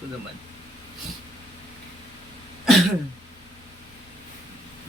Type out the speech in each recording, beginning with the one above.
Ito naman.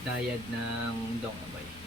Dayad ng Dong Abay.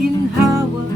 Ginhawa.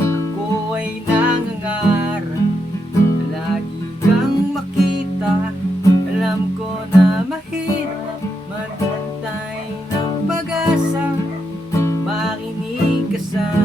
Ako ay nangangarap. Na lagi kang makita. Alam ko na mahirap. Maghantay ng pag-asa. Makinig ka sa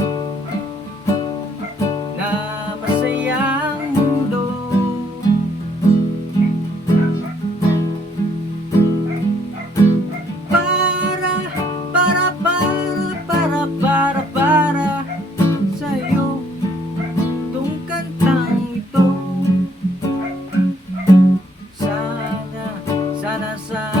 sana sa